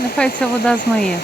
Нехай ця вода змиє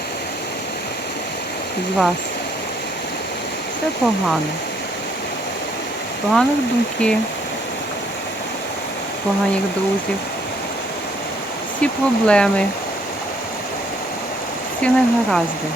з вас. Все погано. Поганих думки, поганих друзів, всі проблеми, всі негаразди.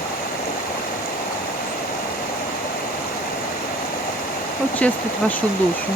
Очистить вашу душу.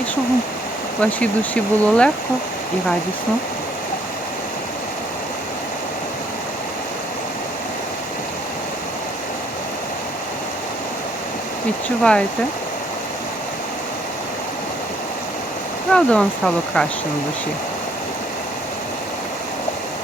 І щоб вашій душі було легко і радісно. Відчуваєте? Правда вам стало краще на душі?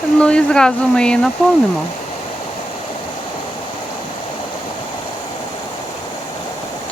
Ну і зразу ми її наповнимо.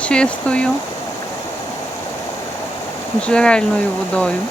Чистою, джерельною водою.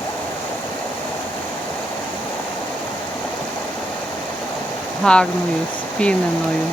Гарною, спіненою.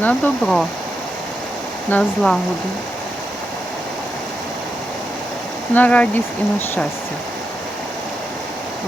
На добро, на злагоду, на радість і на щастя.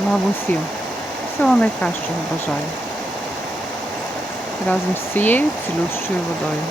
Вам усім всього найкращого бажаю. Разом з цією цілющою водою.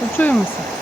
Почуємося.